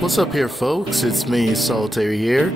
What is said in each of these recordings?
What's up here, folks? It's me, Solidterry here.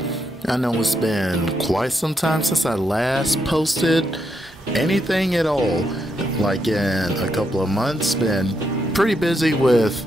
I know it's been quite some time since I last posted anything at all. Like in a couple of months, been pretty busy with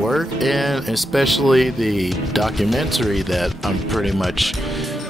work and especially the documentary that I'm pretty much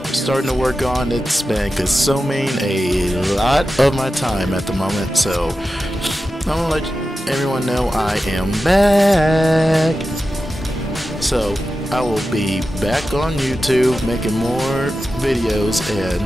starting to work on. It's been consuming a lot of my time at the moment, so I'm gonna let everyone know I am back. So I will be back on YouTube making more videos and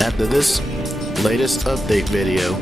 after this latest update video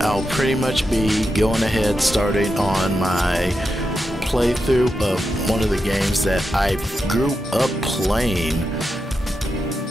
I'll pretty much be going ahead starting on my playthrough of one of the games that I grew up playing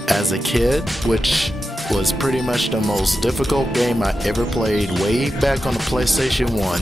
as a kid which was pretty much the most difficult game I ever played way back on the PlayStation 1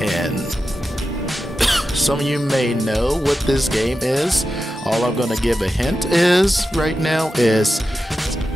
and some of you may know what this game is. All I'm going to give a hint is right now is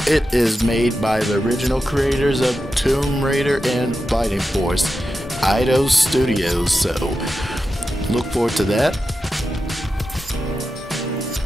it is made by the original creators of Tomb Raider and Fighting Force, Eidos Studios. So look forward to that.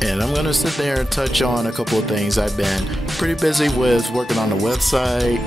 And I'm going to sit there and touch on a couple of things. I've been pretty busy with working on the website,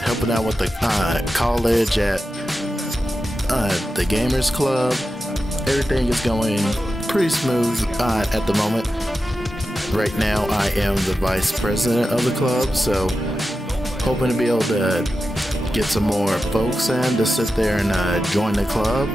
helping out with the uh, college at uh, the Gamers Club, everything is going pretty smooth uh, at the moment. Right now, I am the vice president of the club, so hoping to be able to get some more folks in to sit there and uh, join the club,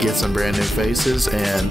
get some brand new faces, and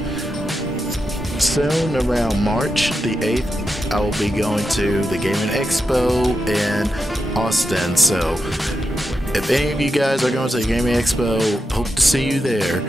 soon around March the 8th, I will be going to the Gaming Expo in Austin. So if any of you guys are going to the Gaming Expo, hope to see you there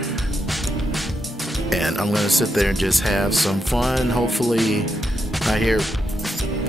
and I'm gonna sit there and just have some fun. Hopefully, I hear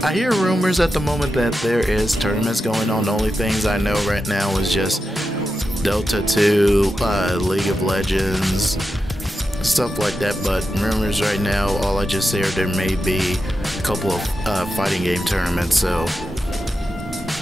I hear rumors at the moment that there is tournaments going on. The only things I know right now is just Dota 2, uh, League of Legends, stuff like that. But rumors right now, all I just hear there may be a couple of uh, fighting game tournaments. So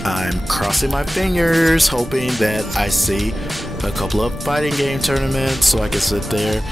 I'm crossing my fingers, hoping that I see a couple of fighting game tournaments so I can sit there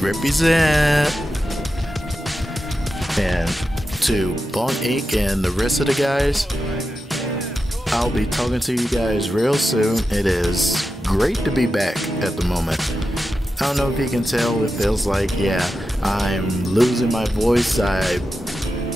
represent. And to Bon Inc. and the rest of the guys, I'll be talking to you guys real soon. It is great to be back at the moment. I don't know if you can tell, it feels like, yeah, I'm losing my voice. I've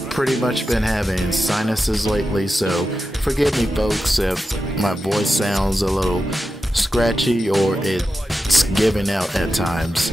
pretty much been having sinuses lately, so forgive me, folks, if my voice sounds a little scratchy or it's giving out at times.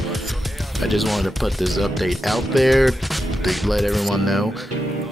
I just wanted to put this update out there to let everyone know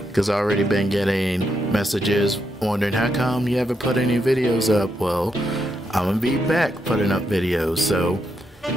because I already been getting messages wondering how come you haven't put any videos up. Well, I'm gonna be back putting up videos, so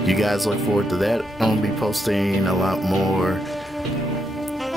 you guys look forward to that. I'm gonna be posting a lot more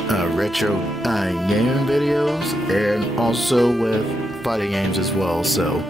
uh, retro uh, gaming videos and also with fighting games as well. So,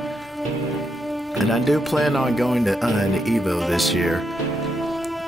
and I do plan on going to uh, Evo this year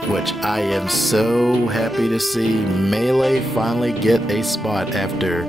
which I am so happy to see Melee finally get a spot after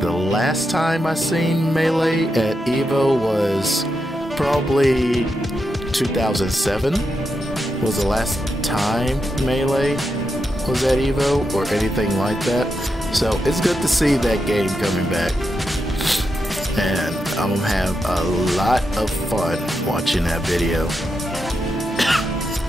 the last time I seen Melee at EVO was probably 2007 was the last time Melee was at EVO or anything like that. So it's good to see that game coming back. And I'm gonna have a lot of fun watching that video.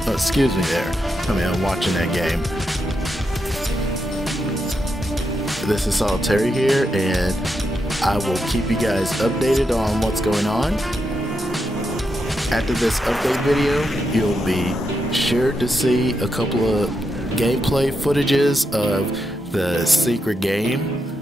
Oh, excuse me there. I mean, I'm watching that game. This is Solidterry here, and I will keep you guys updated on what's going on. After this update video, you'll be sure to see a couple of gameplay footages of the secret game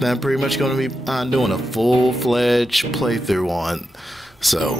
that I'm pretty much going to be uh, doing a full-fledged playthrough on. So,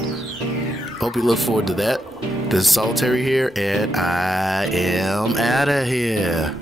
hope you look forward to that. This is Solidterry here, and I am out of here.